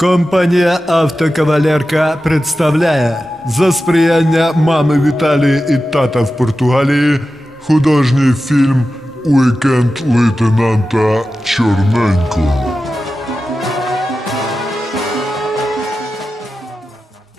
Компанія Автокавалерка представляє за сприяння мами Віталії і тата в Португалії художній фільм Уікенд лейтенанта Чорненького.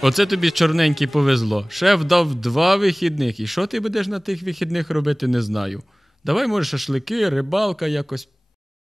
Оце тобі чорненький повезло. Шеф дав два вихідних. І що ти будеш на тих вихідних робити, не знаю. Давай, може, шашлики, рибалка якось.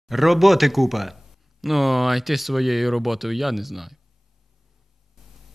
Роботи купа. Ну, а йти своєю роботою я не знаю.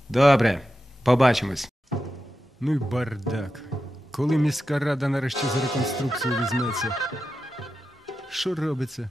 Добре, побачимось. Ну й бардак. Коли міська рада нарешті за реконструкцію візьметься. Що робиться?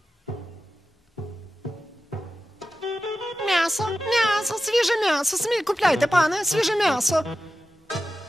М'ясо, м'ясо, свіже м'ясо. Смій купляйте, пане, свіже м'ясо.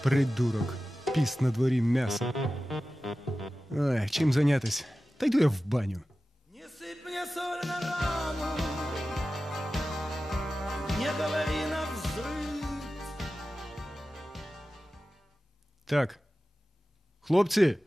Придурок. Піст на дворі м'ясо. Ой, чим зайнятись? Та йду я в баню. Говори на взрыв. Так. Хлопці.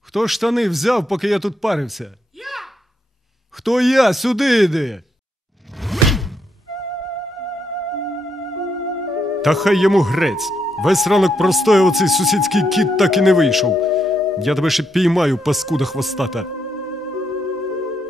Хто штани взяв, поки я тут парився? Я! Хто я? Сюди йди! Та хай йому грець. Весь ранок простояв оцей сусідський кіт так і не вийшов. Я тебе ще піймаю, паскуда хвостата.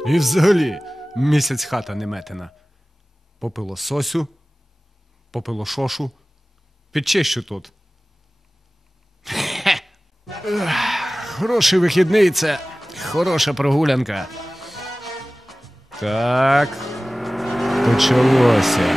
І взагалі, місяць хата не Попило сосю, попило шошу. Підчищу тут. Хороший вихідний це хороша прогулянка. Так. Почалося.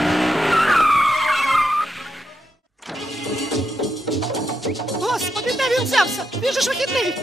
Господи, де він взявся? Він же ж вихідний.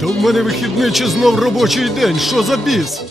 Та в мене вихідний чи знов робочий день. Що за біс?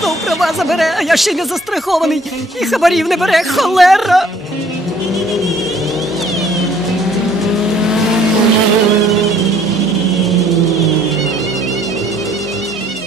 Знов права забере, а я ще не застрахований. І хабарів не бере, холера.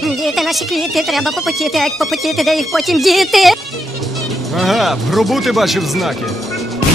Діти наші квіти, треба попотіти, як попотіти, де їх потім діти. Ага, в гробу ти бачив знаки.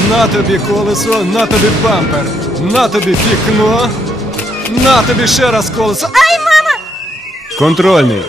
На тобі колесо, на тобі бампер, на тобі вікно, на тобі ще раз колесо. Ай, мама! Контрольний.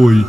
Ой.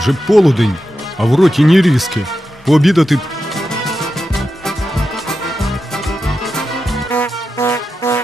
Вже полудень, а в роті ні різки. Пообідати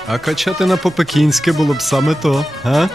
А качати на по-пекінськи було б саме то, а?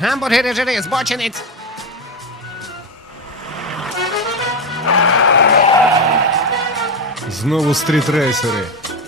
Гамбургери жири, збочинець. Знову стрітрейсери.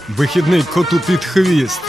Вихідний коту під хвіст.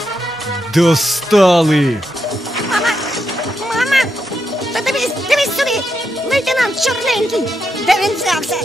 Достали! Мама, мама, та дивись, дивись сюди. Лейтенант чорненький. Де він взявся?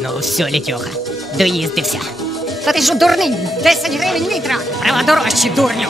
Ну все, Літьоха, доїздився. Та ти що дурний? 10 гривень літра. Права дорожчі, дурню.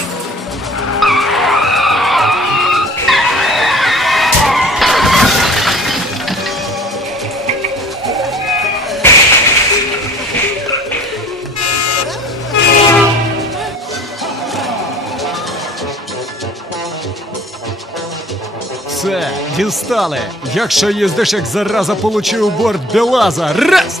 Все, дістали! Якщо їздиш, як зараза получив борт Белаза. Раз!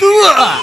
Два!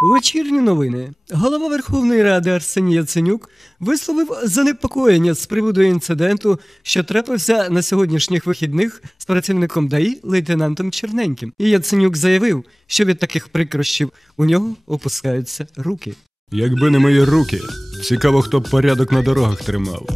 Вечірні новини. Голова Верховної Ради Арсеній Яценюк висловив занепокоєння з приводу інциденту, що трапився на сьогоднішніх вихідних з працівником ДАІ лейтенантом Черненьким. І Яценюк заявив, що від таких прикрощів у нього опускаються руки. Якби не мої руки, цікаво, хто б порядок на дорогах тримав.